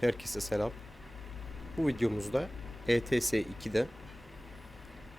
herkese selam. Bu videomuzda ETS 2'de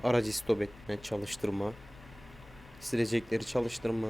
aracı stop etme, çalıştırma, silecekleri çalıştırma,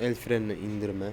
el frenini indirme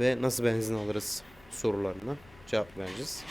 ve nasıl benzin alırız sorularına cevap vereceğiz.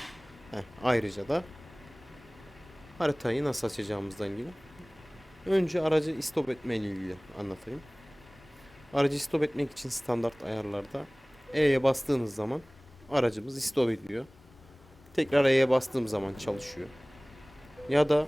Heh, ayrıca da haritayı nasıl açacağımızdan ilgili. Önce aracı stop etme ile ilgili anlatayım. Aracı stop etmek için standart ayarlarda E'ye bastığınız zaman aracımız stop ediyor. Tekrar E'ye bastığım zaman çalışıyor. Ya da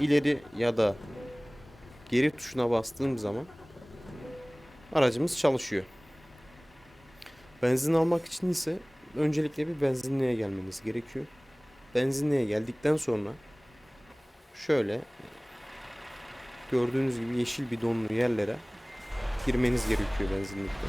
ileri ya da geri tuşuna bastığım zaman aracımız çalışıyor. Benzin almak için ise öncelikle bir benzinliğe gelmeniz gerekiyor. Benzinliğe geldikten sonra şöyle gördüğünüz gibi yeşil bidonlu yerlere girmeniz gerekiyor benzinlikte.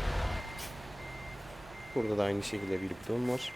Burada da aynı şekilde bir bidon var.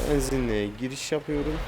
Benzinliğe giriş yapıyorum.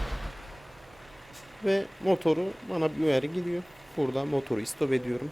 Ve motoru bana bir uyarı gidiyor. Burada motoru stop ediyorum.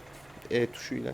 E tuşuyla.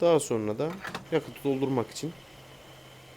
Daha sonra da yakıtı doldurmak için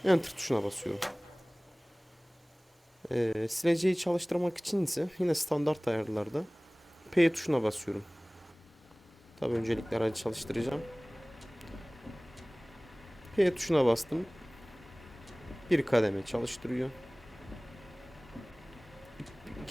Enter tuşuna basıyorum. Ee, sileceği çalıştırmak için ise yine standart ayarlarda P tuşuna basıyorum. Tabi öncelikle aracı çalıştıracağım. P tuşuna bastım. Bir kademe çalıştırıyor.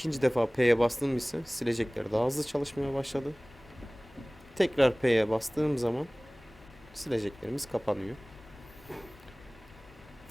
İkinci defa P'ye bastığım ise silecekler daha hızlı çalışmaya başladı. Tekrar P'ye bastığım zaman sileceklerimiz kapanıyor.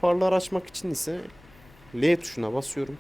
Farları açmak için ise L tuşuna basıyorum.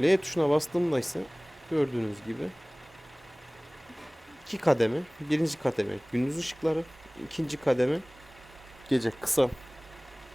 L tuşuna bastığımda ise gördüğünüz gibi iki kademe. Birinci kademe gündüz ışıkları, ikinci kademe gece kısa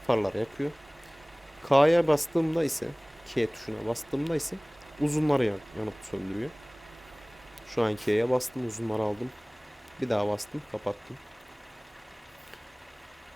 farları yakıyor. K'ya bastığımda ise K tuşuna bastığımda ise uzunları yan- yanıp söndürüyor. Şu an K'ye bastım, uzunları aldım. Bir daha bastım, kapattım.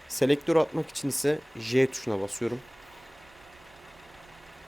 Selektör atmak için ise J tuşuna basıyorum.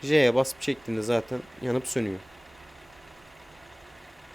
J'ye basıp çektiğinde zaten yanıp sönüyor.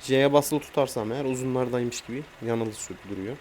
J'ye basılı tutarsam eğer uzunlardaymış gibi yanılı sürdürüyor.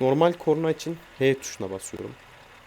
Normal korna için H tuşuna basıyorum.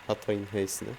Hatay'ın H'sine.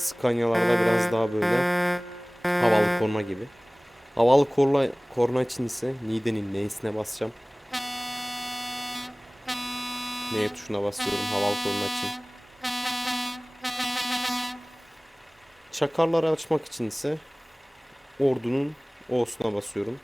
Scania'larda biraz daha böyle havalı korna gibi. Havalı korna, korna için ise Nide'nin N'sine basacağım. N tuşuna basıyorum havalı korna için. Çakarları açmak için ise ordunun O'suna basıyorum.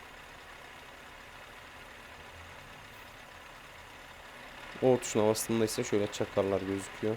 O tuşuna bastığımda ise şöyle çakarlar gözüküyor.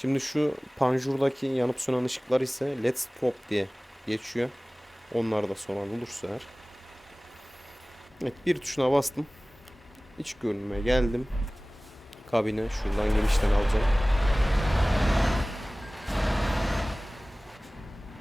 Şimdi şu panjurdaki yanıp sönen ışıklar ise Let's Stop diye geçiyor. Onlar da sonra olursa eğer. Evet bir tuşuna bastım. İç görünüme geldim. Kabine şuradan genişten alacağım.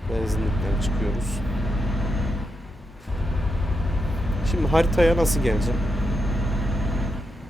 Benzinlikten çıkıyoruz. Şimdi haritaya nasıl geleceğim?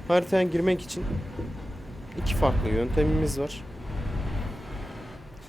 Haritaya girmek için iki farklı yöntemimiz var.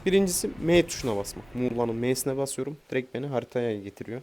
Birincisi M tuşuna basmak. Muğla'nın M'sine basıyorum. Direkt beni haritaya getiriyor.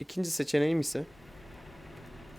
İkinci seçeneğim ise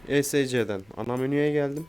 ESC'den ana menüye geldim.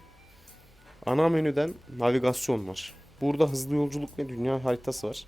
Ana menüden navigasyon var. Burada hızlı yolculuk ve dünya haritası var.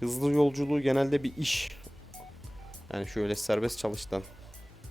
Hızlı yolculuğu genelde bir iş. Yani şöyle serbest çalıştan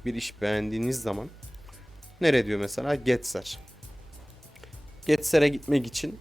bir iş beğendiğiniz zaman Nere diyor mesela? Getser. Getser'e gitmek için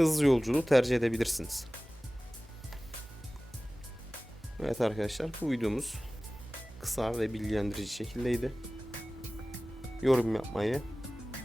hızlı yolculuğu tercih edebilirsiniz. Evet arkadaşlar bu videomuz kısa ve bilgilendirici şekildeydi. Yorum yapmayı,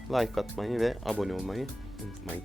like atmayı ve abone olmayı unutmayın.